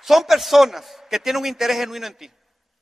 Son personas que tienen un interés genuino en ti.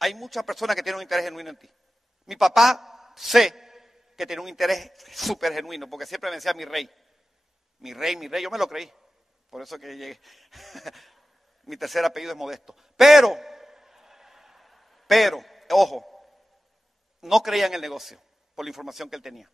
Hay muchas personas que tienen un interés genuino en ti. Mi papá sé que tiene un interés súper genuino, porque siempre me decía mi rey. Mi rey, mi rey, yo me lo creí. Por eso que llegué. mi tercer apellido es modesto. Pero, pero, ojo, no creía en el negocio por la información que él tenía.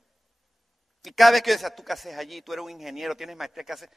Y cada vez que yo decía, tú qué haces allí, tú eres un ingeniero, tienes maestría, ¿qué haces?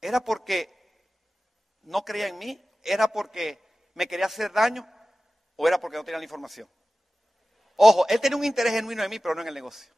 Era porque no creía en mí, era porque me quería hacer daño o era porque no tenía la información. Ojo, él tenía un interés genuino en mí, pero no en el negocio.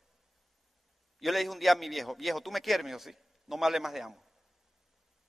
Yo le dije un día a mi viejo, viejo, ¿tú me quieres? Me dijo, sí, no me hable más de amor.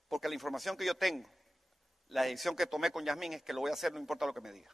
Porque la información que yo tengo, la decisión que tomé con Yasmín es que lo voy a hacer no importa lo que me diga.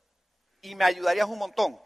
Y me ayudarías un montón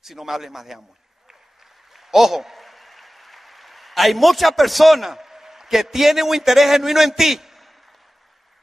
si no me hables más de amor. Ojo, hay muchas personas que tienen un interés genuino en ti,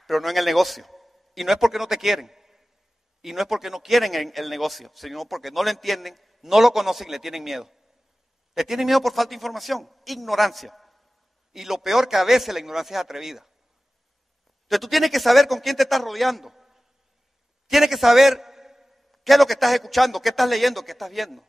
pero no en el negocio. Y no es porque no te quieren. Y no es porque no quieren el negocio, sino porque no lo entienden, no lo conocen y le tienen miedo. Le tienen miedo por falta de información, ignorancia. Y lo peor que a veces la ignorancia es atrevida. Entonces tú tienes que saber con quién te estás rodeando. Tienes que saber qué es lo que estás escuchando, qué estás leyendo, qué estás viendo.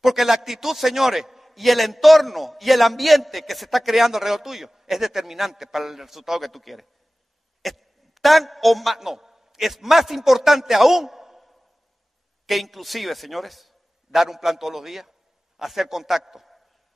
Porque la actitud, señores, y el entorno y el ambiente que se está creando alrededor tuyo es determinante para el resultado que tú quieres. Es tan o más, no, es más importante aún que inclusive, señores, dar un plan todos los días, hacer contacto.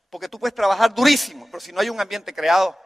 Porque tú puedes trabajar durísimo, pero si no hay un ambiente creado,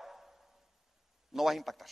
no vas a impactar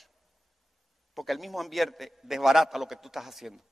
porque el mismo ambiente desbarata lo que tú estás haciendo.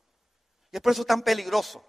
Y es por eso tan peligroso.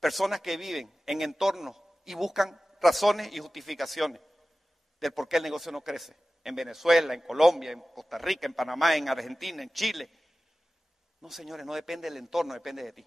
Personas que viven en entornos y buscan razones y justificaciones del por qué el negocio no crece. En Venezuela, en Colombia, en Costa Rica, en Panamá, en Argentina, en Chile. No, señores, no depende del entorno, depende de ti.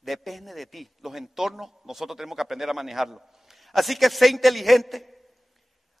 Depende de ti. Los entornos nosotros tenemos que aprender a manejarlos. Así que sé inteligente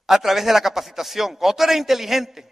a través de la capacitación. Cuando tú eres inteligente,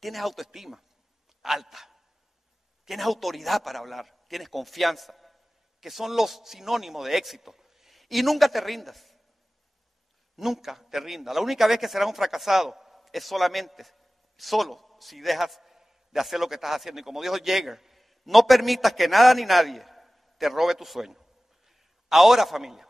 tienes autoestima alta, tienes autoridad para hablar, tienes confianza, que son los sinónimos de éxito. Y nunca te rindas, nunca te rindas. La única vez que serás un fracasado es solamente, solo si dejas de hacer lo que estás haciendo. Y como dijo Jäger, no permitas que nada ni nadie te robe tu sueño. Ahora, familia,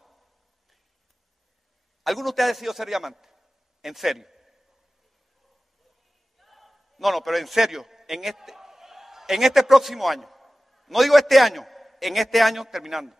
¿alguno de ustedes ha decidido ser diamante? En serio. No, no, pero en serio, en este, en este próximo año. No digo este año, en este año terminando.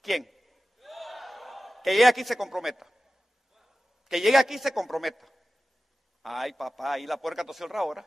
¿Quién? Que llegue aquí y se comprometa. Que llegue aquí y se comprometa. Ay, papá, ahí la puerca tosió el ahora.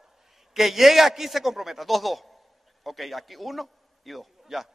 Que llegue aquí y se comprometa. Dos, dos. Ok, aquí uno y dos. Ya.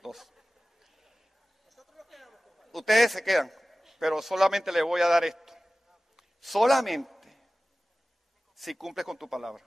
Dos. Ustedes se quedan, pero solamente les voy a dar esto. Solamente si cumples con tu palabra.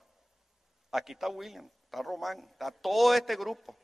Aquí está William, está Román, está todo este grupo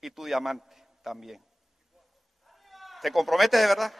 y tu diamante también. ¿Te comprometes de verdad?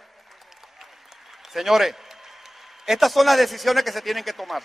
Señores, estas son las decisiones que se tienen que tomar.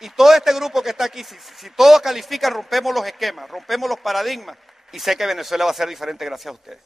Y todo este grupo que está aquí, si, si todos califican, rompemos los esquemas, rompemos los paradigmas y sé que Venezuela va a ser diferente gracias a ustedes.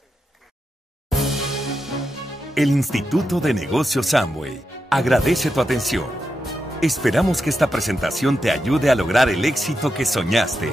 El Instituto de Negocios Samway agradece tu atención Esperamos que esta presentación te ayude a lograr el éxito que soñaste.